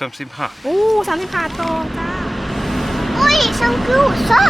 35. อู้สามสิบขาโตจ้า Oj, som grosa!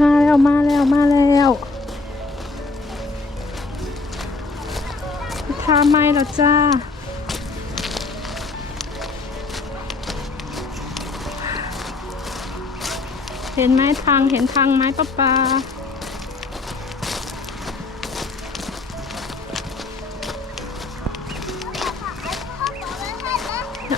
มาแล้วมาแล้วมาแล้วทาไม้แล้วจ้าเห็นไหมทางเห็นทางไหมป้าปา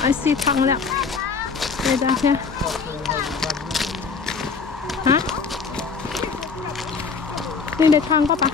ไอซีทางแล้วเดี๋ยวๆเนี่ยฮะนี่เดินทางป้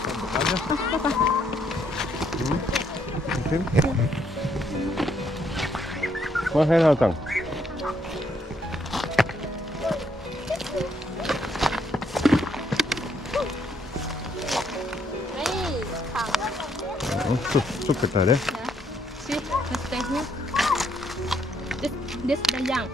This, this the young.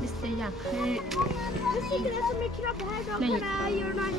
This the young. นี่ Jag ser det som en krabba här då. Nej. Kolla, gör den här.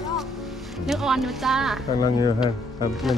ยังอ่อนอยู่จ้า Kan han ju här. här men,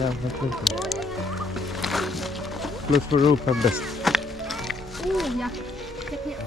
ja, vad fint. Plus på roof är bäst. อู้ยาเทคนิค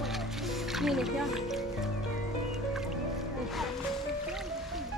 นี่เลยจ้า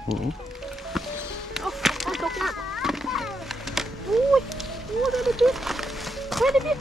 Mm. โอ้โอ้ตกหนักอุ้ยอู้ดูดิพี่เฮ้ยดิพี่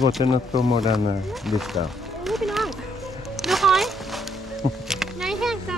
This water not so more than uh, this down. อู้พี่น้องดูหอยไงแห้งจ้ะ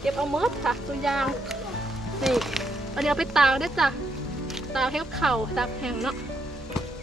เก็บเอาเมิดค่ะตัวยางนี่เอาเดี๋ยวไปตากได้จ้ะตากให้กับเข่าตากแห้งเนาะ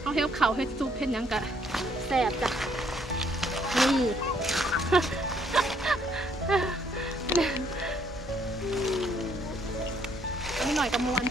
เอาให้กับเข่าให้ซุปเพ็นหยังกะแสบจ้ะนี่ อันนี้หน่อยกระมวล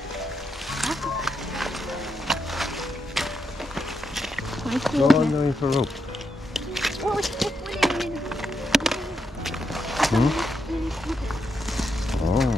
หอยจูบ Ja, เนี่ย nu inför rope. โอ้ยโอ้ยนี่นี่นี่ Mm. Oh.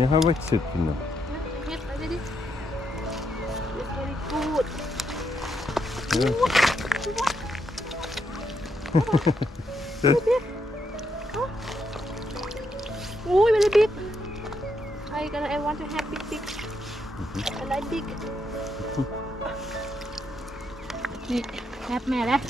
Jag har vuxit nu. เฮ็ดอะไรดิ It's very good Ja. Oh, very big. I gonna I want to have big big. I like big. นี่แฮปแม่แล้ว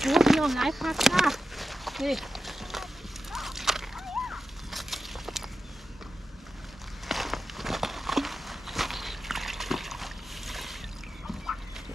โอ้พี่น้องหลายคักค่ะนี่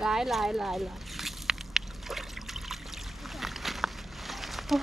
หลายหลายหลายหลายโอ้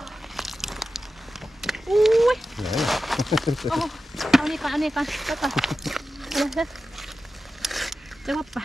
อุ้ย Nej. เอาเอานี่ก่อนเอานี่ก่อนก็ก่อน เอาเลยเด้อเจ้าว่าปะ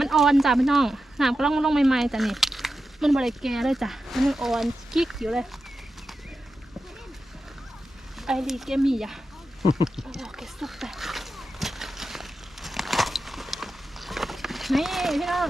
มันอ่อนจ้ะพี่น้องน้ำก็ล่องลงใหม่ๆจ้ะนี่ มันบริแกเลยจ้ะ มันยังอ่อนกิ๊กอยู่เลย ไอรีเกมีอะโอ้แกสุกแต่นี่พี่น้อง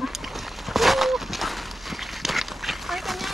ไปกันไง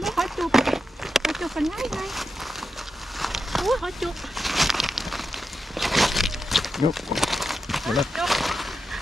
ไม่ค่อจุบไปจุบกันง่ายไงอู้ขาจุก Jo, จุก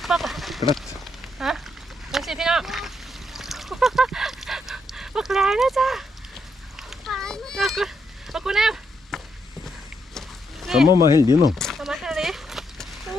ปักอะ rätt. ฮะดูสิพี่น้องปักแรงนะจ้าปักกูปักกูแน่ Så mamma heldig nå. ทำมาทะเลอู้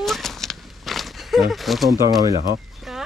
Ja, vad sånt han ville ha. เนาะ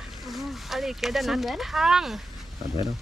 อะไรเกดันนั้นทาง Ja, det då.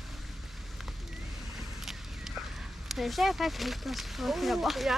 Det ser faktiskt ut som en krabba. ยะ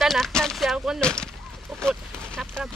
ดันนะดัน เสียง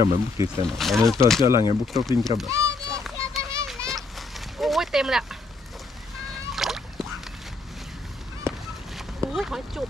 คนหนึ่งอุกุดนับครับ Krabbe borti istället. Men det står att jag längre bort och fin krabbe. อู้ยเต็มแล้วอู้ยหอยจุก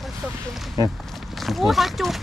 หอยสดจุก Ja. อู้หอยจุก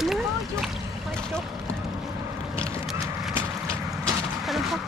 อู้หอยจุกหอยจุกไปแล้วค่ะ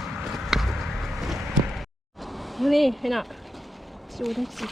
นี่พี่น่ะดูทั้งสิ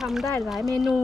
ทำได้หลายเมนู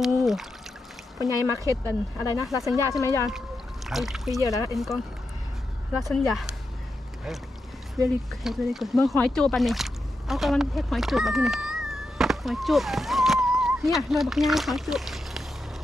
เป็นไงมาร์เก็ตอันอะไรนะลาซานญ่าใช่ไหมยานปีเยอะแล้วนะเอ็นกอนลาซานญ่า very good very good เมืองหอยจูบอันนี้เอากระมันเฮ็ดหอยจูบมาที่นี่หอยจูบเนี่ยเมืองบักย่างหอยจูบ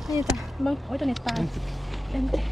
นี่จ้ะเมืองโอ้ยตัวนี้ตายเต็มเลย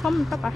พร้อมปะปะ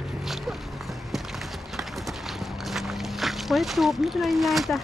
หอยจูบไม่เป็นไรง่ายจ้ะ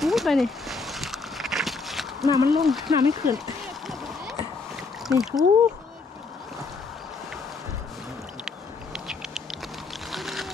อู้ไปนี่หนามันลงหนาไม่ขึ้นนี่อู้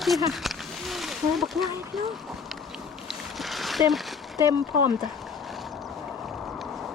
นี่ค่ะโอ้บักง่ายเนาะเต็มเต็มพร้อมจ้ะ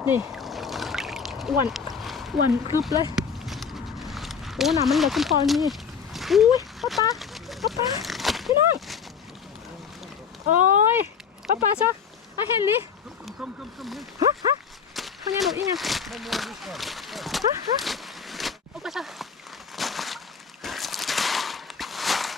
นี่อ้วนอ้วนกรึบเลยโอ้หนามันเหลือขึ้นพอนี่อุ้ยป้าปา ป้าป้าพี่น้อง โอ้ยป้าป้าชอบเอาเห็นดิฮะฮะเขาเนี่ยหนูอีกยังฮะฮะโอ้ป้าชอบ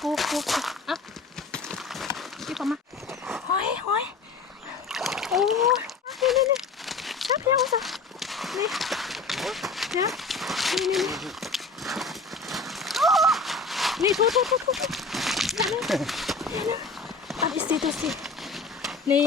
โอ้โหอะพี่ป้ามาหอยหอยโอ้ยนี่นี่นี่ชับยังจ้ะนี่เดี๋ยนี่นี่นี่นี่ทุบทุบทุบทุบ นี่นะนี่นะอันนี้สิตัวสินี่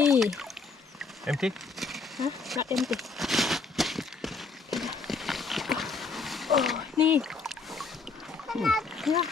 Empty? ฮะรับเอ็มติโอ้ยนี่ Kan เนี่ย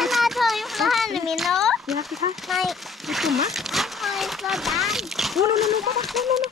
jag ta ifrån henne min då? เนี่ยสิคะ Nej, มีจุ่มมะ jag tar ifrån den. โอ้โนโนโนป้าป้าโนโนโน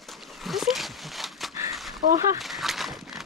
ดูสิโอ้ฮะ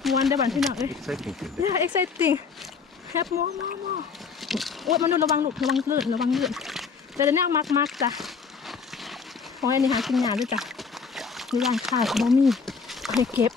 มวนได้บันที่หนักเลย Exciting. เนี่ย exciting แฮปม อมอมอโอ้ยมันดูระวังหลูกระวังเลื่อนระวังเลื่อนแต่เดี๋ยวนี้มักมักจ้ะขอให้อันนี้หากินยาด้วยจ้ะมีร้านขายบะหมี่ไปเก็บ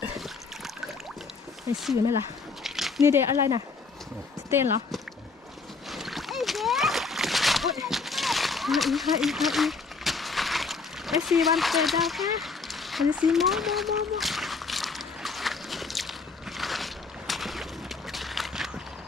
ไปซื้อไหมล่ะ นี่เด็กอะไรน่ะสเต้นเหรอมาอีกมาอีกมาอีกไอซีวันเกิดดาวค่ะไอซีมอมอมอมอ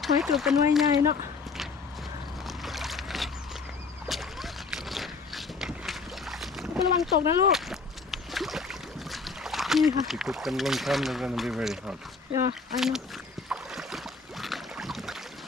หอยกรุบเป็นไว้ใหญ่เนาะระวัง ตกนะลูก นี่ค่ะ If you cook them long time, they're gonna be very hard. เดี๋ยวไอ้นี่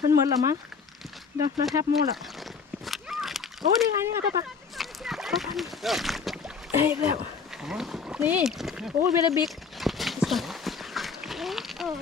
มันเหมือนเหรอมั้งเดี๋ยวเราแทบหมดละโอ้นี่ไงนี่ไงป้าป้าป้าป้าเอ้ยแล้วนี่โอ้ยเวลาบิ๊ก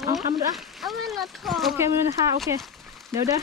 เอาทำมันด้วย Jag vill ha โอเคมือนะคะโอเค เดี๋ยวเด้อ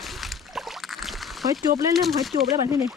หอยจูบเล่นเรื่องหอยจูบได้บันที่นี่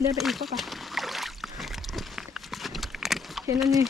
เดินไปอีกก็ไป เห็นอันนี้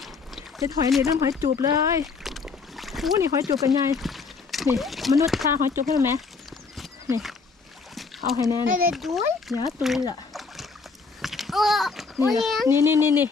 เห็นหอยนี่เริ่มหอยจูบเลยอู้นี่หอยจูบกันไงนี่มนุษย์ทาหอยจูบให้ไหมนี่เอาให้แน่ Är นี่ det dåligt? เดี๋ยวตุยละ Och, och นี่ igen. นี่นี่นี่นี่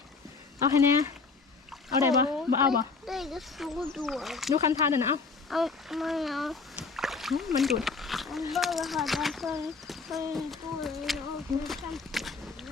เอาให้แน่เอาได้ปะบ่เอาปะ Det är inte så dåligt. ดูคันทานเดี๋ยวนะเอา Ja, Men jag อื้อมันดูด bara hade en sån sån dålig och sen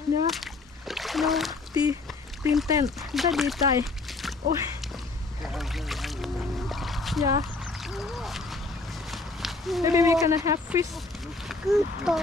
เดี๋ยวเราตี ตื่นเต้นได้ดีใจ โอ้ยยา maybe we gonna have fish gubbar.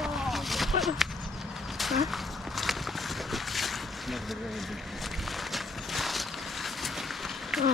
อ๋อ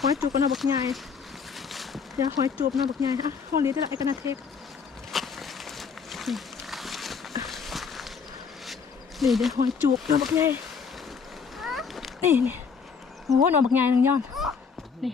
หอยจูบกันนะบักใหญ่เดี๋ยวหอยจูบนะบักใหญ่อะห้องนี้ได้ละไอ้กันนะเทคนี่นี่เดี๋ยวหอยจูบนะบักใหญ่ นี่นี่โอ้โหหนอนบักใหญ่หนึ่งย้อน นี่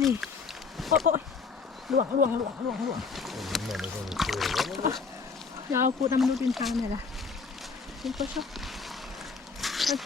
นี่โอ๊ยโอ๊ยหลวงหลวงหลวงหลวงหลวงเดี๋ยวเอากูดำดูดินทางหน่อยละดินก็ชอบ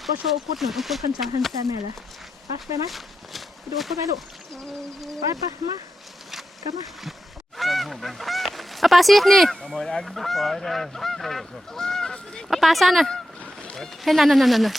ก็โชว์กูดหน่อยเอากูดคันจางคันแซมหน่อยละไปไปไหมไปดูกูดไหมลูกไปไปมากลับมาเอาปลาสินี่ De har ägg kvar. eh, เอาปลาซ่าน่ะ เห็นนั่นนั่นนั่นนั่น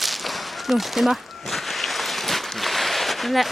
ดูเห็นปะนั่นแหละ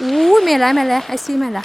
อู้ยแม่ไรแม่ไรไอซี่แม่ละ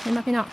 เห็นปะพี่น้อง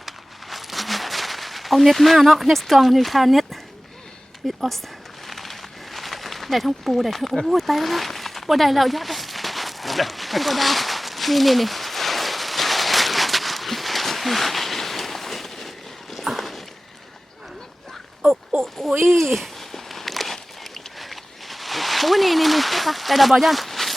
เอาเน็ตมาเนาะเน็ตสตรองนิทาเน็ตวิดออสได้ทั้งปูได้ทั้งโอ้ยตายแล้วนะบ่ได้แล้วยอดเลยบ่ได้นี่นี่นี่โอ้โอ้โอ้ยโอ้ยนี่ นี่นี่ได้ปะได้ดอกบอยัน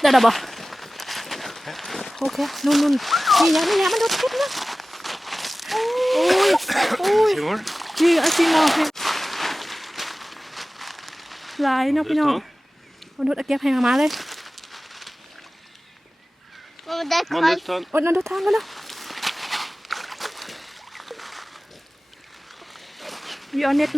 ได้ดอกบอโอเคนู่นนู่นนี่ยังนี่ยังมันโดนทุบนะโอ้ยโอ้ย See more? นี่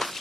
อ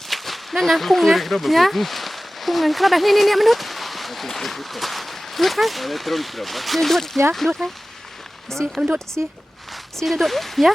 าซิมอให้หลายเนาะพี่น้องมนุษย์เอาเก็บให้มาเลย Men det är Man, kallt. this one. อดนันทุกทางมาแล้ววิออนเน็ตมาเลยทุมาโลอุ้ยคลับเบสตูอุ้ยคลับเบสตูนั่นนะกุ้งนะเนี่ยกุ้งนั่นคลับเบสนี่นี่นี่มนุษย์ดูดให้ Det är trollkrabba. นี่ดูดอย่าดูดให้สิมันดูดสิสิดูดอย่า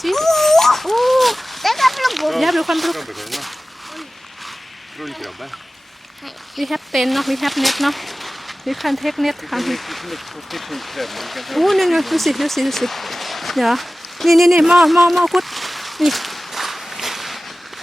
สิโอ้ Det kan bli godt. อย่าดูความปลุก Krabbekorn, da. Trollkrabbe. we have pen เนาะ we have net เนาะ we can take net ค่ะ Det är inte så mycket på krabben. Du kan ta โอ้นี่ไงดูสิดูสิดูสิเดี๋ยวนี่นี่นี่หม้อหม้อหม้อคุดนี่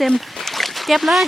same เก็บเลย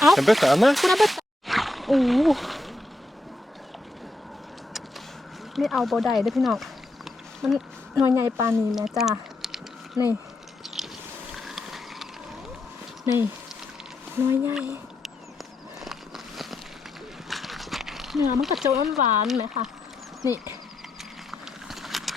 เอา Den bötta, Anna. คุณอาเบตโอ้ไม่เอาโบได้เด้วยพี่น้อง มันหน่วยใหญ่ปานนี้แม่จ้า นี่ นี่หน่วยใหญ่ เนื้อมันกระโจนหวานไหมคะนี่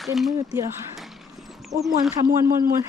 เป็นมืดเดียวค่ะ โอ้มวนค่ะมวนมวนมวน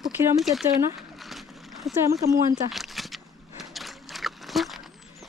โอเคแล้วมันจะเจอเนอะ ถ้าเจอมันก็มวนจ้ะ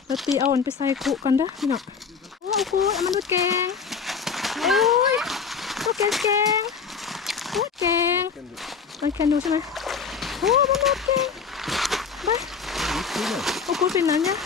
เราตีเอาอันไปใส่คุกันเด้อพี่น้องโอ้คุเอามันดูแกงโอ้ยดูแกงแกงโอ้แกงมันแคนดูใช่ไหมโอ้มันดูดแกงไปเอาคุเป็นนั้นเนี่ย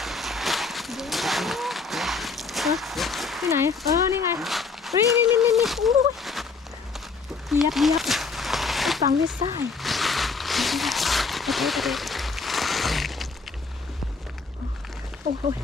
ที่ไหน เออ นี่ไงเฮ้ยนี่นี่นี่นี่โอ้ยเหยียบเหยียบฟังไม่ใส่ โอเคโอเคโอ้ย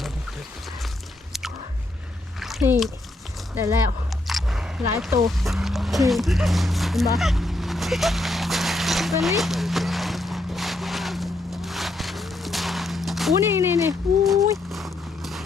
นี่ได้แล้ว หลายตัวคือเห็นปะตัวนี้อู้นี่นี่นี่อู้ย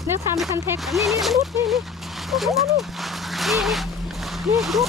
เนื้อฟาร์มไปทันเทคนี่นี่มนุษย์นี่นี่โอ้โหนี่นี่นี่นี่ดู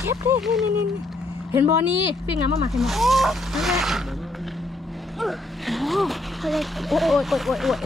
เก็บนี่นี่นี่นี่เห็นบอนี่ปิ้งงามมากๆเห็นบอนั่นแหละ โอ้โอ้ยโอ้ยโอ้ยโอ้ยโอ้ยโอ้ย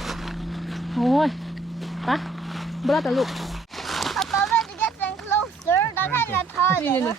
โอ้ยไปบลาแต่ลูก Pappa, vil du get den closer? Da kan jeg ta Nei, nei, den. nei.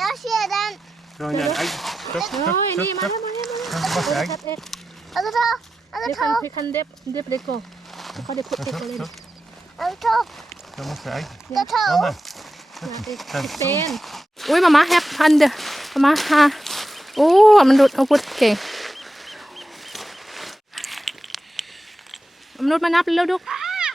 Jeg ser den. Dra ner egg. Stopp, เฮ้ย stopp, นี่ stopp, มา stopp. แล้วมาแล้วมาแล้ว Masse egg. เอ็ด Jeg skal ta. Jeg เด็ก skal คัน ta. พี่คันเด็บเด็บเด็กโก้เขาเด็บพุทธเด็กเลย Jeg skal ta. Det er masse egg. Jeg skal ta Anne. opp. เป็นอุ้ยมามาแฮปพันเดอมามาฮะโอ้มันดูดเอาพุทธเก่งมนุษย์มานับเร็วๆดุก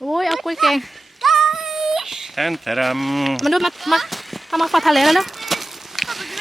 โอ้ยเอากุ้ยเก่ง En, tadam. มนุษย์มามาเอามาฟาทะเลแล้วเนาะ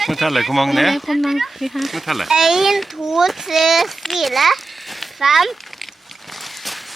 Må telle hvor mange det ไง er. คนมังนี่ฮะ Må telle. En, to, tre, fire, fem,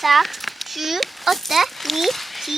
seks, sju, åtte, ni, ti,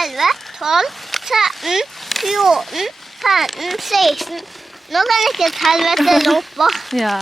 elleve, tolv, tretten, fjorten, femten, seksten. Nå kan jeg ikke telle vet du, nå oppå. อย่า Ja,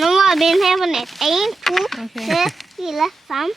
nå må jeg begynne her på nett. En, to, Ok. tre, fire, fem,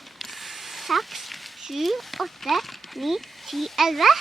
seks, sju, åtte, ni, ti, elleve,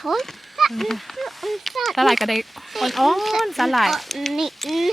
tolv, tretten, fjorten, สลาย femten, กับเด็กอ่อนๆสลาย 19,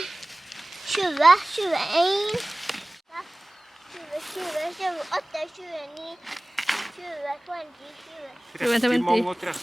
20, 21, 20, 20, 28,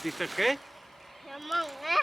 29, อย่มองนะ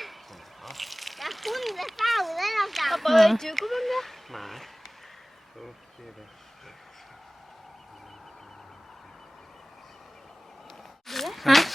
อย่คุ้นจะเศร้าเลยเราจ้ะ 아빠의 죽음은มาโอเคเลย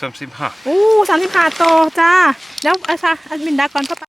สามสิบห้าโอ้สามสิบห้าดโตจ้า แล้วอาซาอันบินดาก่อนาไป